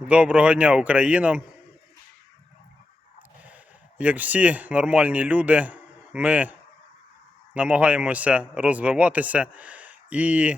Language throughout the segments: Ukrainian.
Доброго дня, Україно! Як всі нормальні люди, ми намагаємося розвиватися і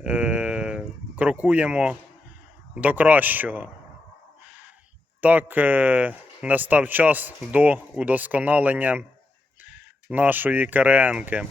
е, крокуємо до кращого. Так е, настав час до удосконалення нашої КРНки.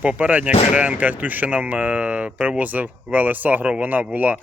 Попередня КРНка, ту, що нам е, привозив Велесагро, вона була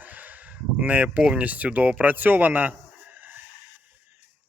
не повністю доопрацьована.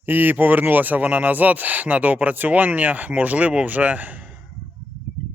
І повернулася вона назад на доопрацювання. Можливо, вже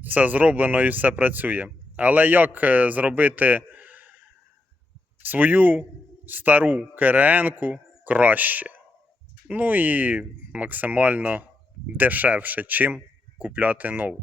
все зроблено і все працює. Але як е, зробити свою стару КРН-ку краще? Ну і максимально дешевше, чим купляти нову.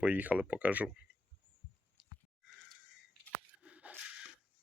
Поїхали, покажу.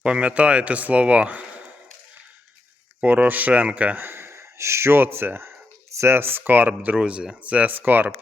Пам'ятаєте слова Порошенка? Що це? Це скарб, друзі. Це скарб.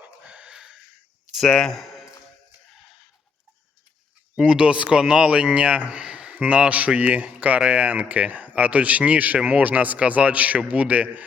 Це удосконалення нашої каренки. А точніше, можна сказати, що буде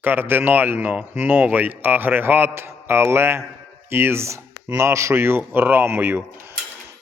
кардинально новий агрегат, але із нашою рамою.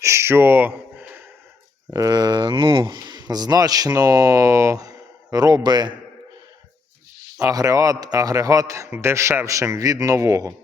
Що ну, значно робить агрегат, агрегат дешевшим від нового.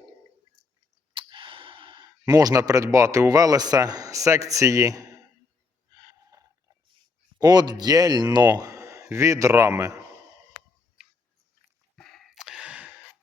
Можна придбати у Велеса секції оддільно від рами.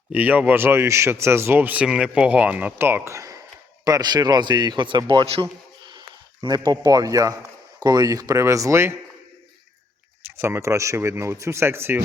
І я вважаю, що це зовсім непогано. Так, перший раз я їх оце бачу. Не попав я, коли їх привезли. Саме краще видно оцю секцію.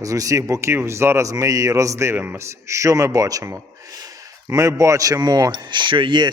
З усіх боків зараз ми її роздивимось. Що ми бачимо? Ми бачимо, що є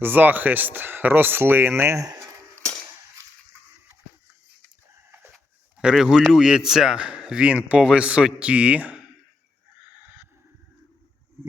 захист рослини. Регулюється він по висоті.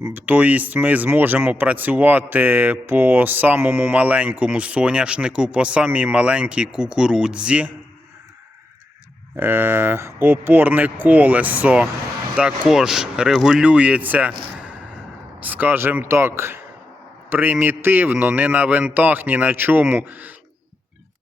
Тобто ми зможемо працювати по самому маленькому соняшнику, по самій маленькій кукурудзі. Е, опорне колесо також регулюється, скажімо так, примітивно, не на винтах, ні на чому.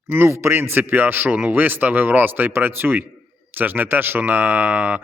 Ну, в принципі, а що? Ну, виставив раз та й працюй. Це ж не те, що на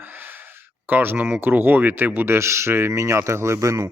кожному кругові ти будеш е, міняти глибину.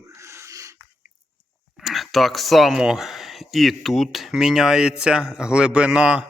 Так само і тут міняється глибина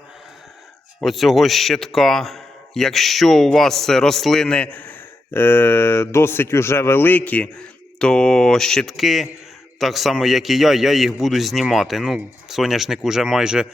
оцього щитка. Якщо у вас рослини е, досить уже великі, то щитки, так само як і я, я їх буду знімати. Ну, соняшник уже майже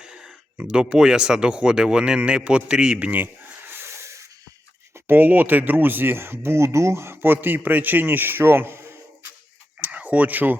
до пояса доходить, вони не потрібні. Полоти, друзі, буду по тій причині, що хочу,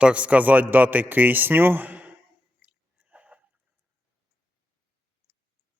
так сказати, дати кисню.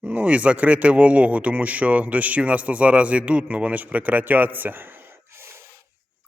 Ну і закрити вологу, тому що дощі в нас то зараз йдуть, ну вони ж прекратяться.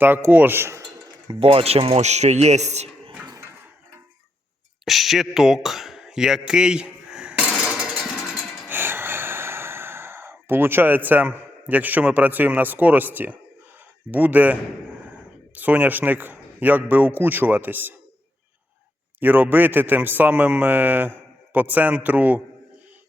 Також бачимо, що є щиток, який, Получається, якщо ми працюємо на скорості, буде соняшник якби окучуватись і робити тим самим е, по центру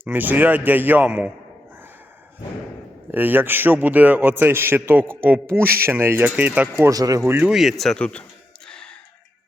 міжряддя яму. Якщо буде оцей щиток опущений, який також регулюється, тут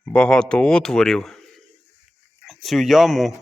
багато отворів, цю яму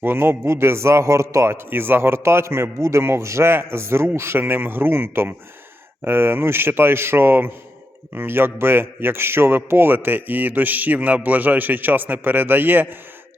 воно буде загортати. І загортати ми будемо вже зрушеним ґрунтом. Е, ну, считай, що якби, якщо ви полите і дощів на ближайший час не передає,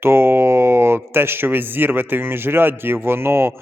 то те, що ви зірвете в міжрядді, воно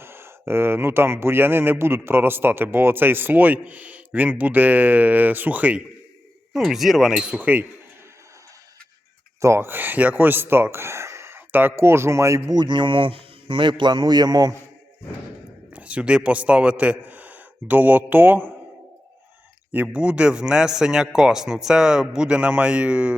е, ну там бур'яни не будуть проростати, бо цей слой він буде сухий. Ну, зірваний, сухий. Так, якось так. Також у майбутньому ми плануємо сюди поставити долото і буде внесення касну. Це буде на, май...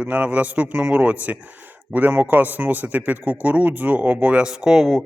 на в наступному році. Будемо кас вносити під кукурудзу, обов'язково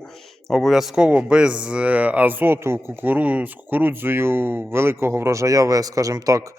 обов'язково без е, азоту кукуру, з кукурудзою великого врожая ви, скажімо так,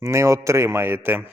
не отримаєте.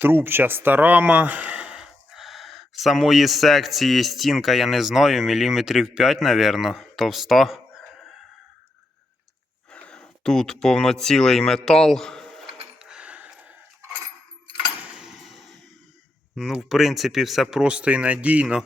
Трубчаста рама самої секції, стінка, я не знаю, міліметрів 5, напевно, товста. Тут повноцілий метал. Ну, в принципі, все просто і надійно.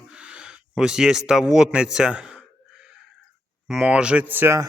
Ось є та вотниця. Можеться.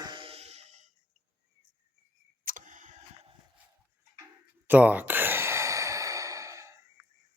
Так.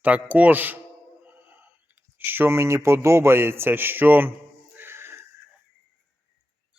Також, що мені подобається, що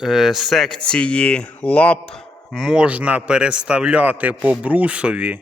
е, секції лап можна переставляти по брусові.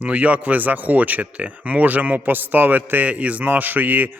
Ну, як ви захочете. Можемо поставити із нашої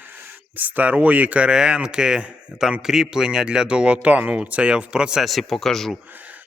старої КРНки там кріплення для долота. Ну, це я в процесі покажу.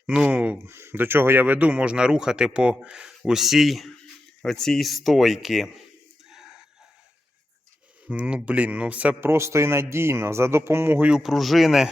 Ну, до чого я веду, можна рухати по усій оцій стойці. Ну, блін, ну все просто і надійно. За допомогою пружини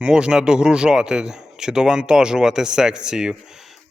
можна догружати чи довантажувати секцію.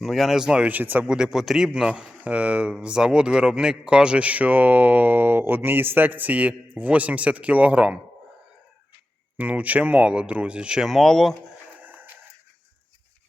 Ну, я не знаю, чи це буде потрібно. Е, Завод-виробник каже, що однієї секції 80 кг. Ну, чимало, друзі, чимало.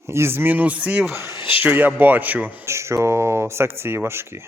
Із мінусів, що я бачу, що секції важкі.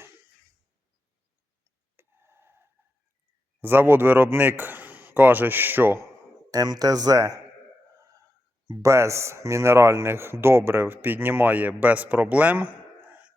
Завод-виробник каже, що МТЗ без мінеральних добрив піднімає без проблем.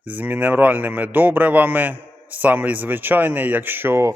З мінеральними добривами самий звичайний, якщо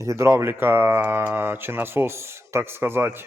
гідравліка чи насос, так сказати,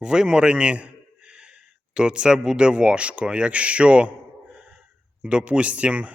виморені, то це буде важко. Якщо, допустим,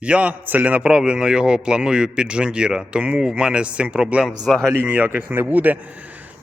я ціленаправленно його планую під Джондіра, тому в мене з цим проблем взагалі ніяких не буде.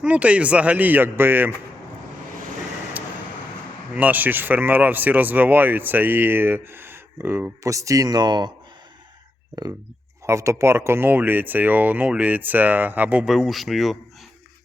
Ну, та і взагалі, якби наші ж фермера всі розвиваються і е, постійно е, автопарк оновлюється, і оновлюється або беушною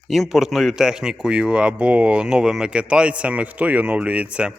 імпортною технікою, або новими китайцями, хто й оновлюється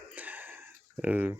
е,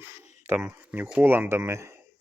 там Нью-Холландами,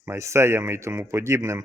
Майсеями і тому подібним.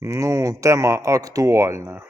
Ну, тема актуальна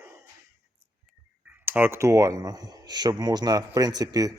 актуально, щоб можна, в принципі,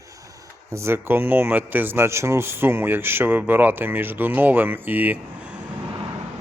зекономити значну суму, якщо вибирати між новим і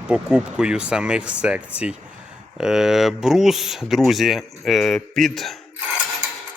покупкою самих секцій. Е, брус, друзі, е, під,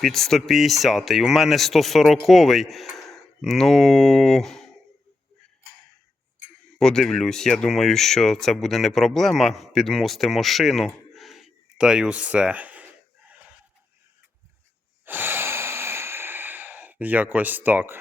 під 150 У мене 140-й. Ну. Подивлюсь, я думаю, що це буде не проблема. Підмостимо шину та й усе. Якось так.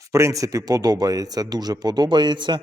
В принципі, подобається, дуже подобається.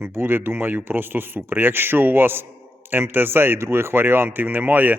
Буде, думаю, просто супер. Якщо у вас МТЗ і других варіантів немає,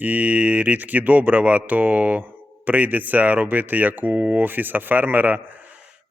і рідкі добрива, то прийдеться робити, як у офіса фермера,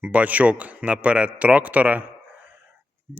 бачок наперед трактора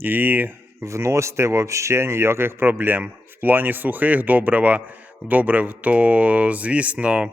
і вносити взагалі ніяких проблем. В плані сухих добрива, добрив, то звісно.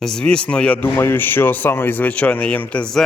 Звісно, я думаю, що самий звичайний МТЗ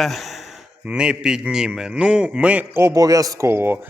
не підніме. Ну, ми обов'язково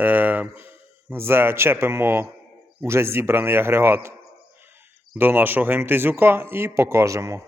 е, зачепимо уже зібраний агрегат до нашого МТЗюка і покажемо,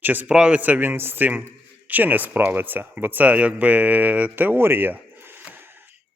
чи справиться він з цим, чи не справиться. Бо це якби теорія.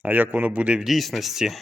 А як воно буде в дійсності,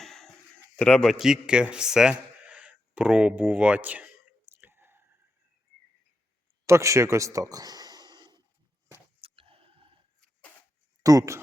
треба тільки все пробувати. Так що якось так. Тут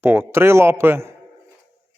по три лапи,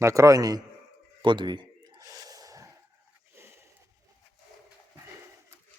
на крайній по дві.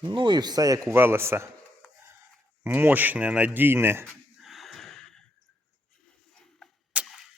Ну і все як у Велеса. Мощне, надійне.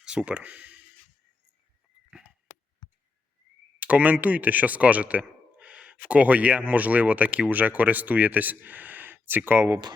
Супер. Коментуйте, що скажете. В кого є, можливо, такі вже користуєтесь. Цікаво б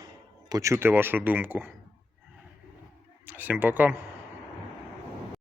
почути вашу думку. Всім пока.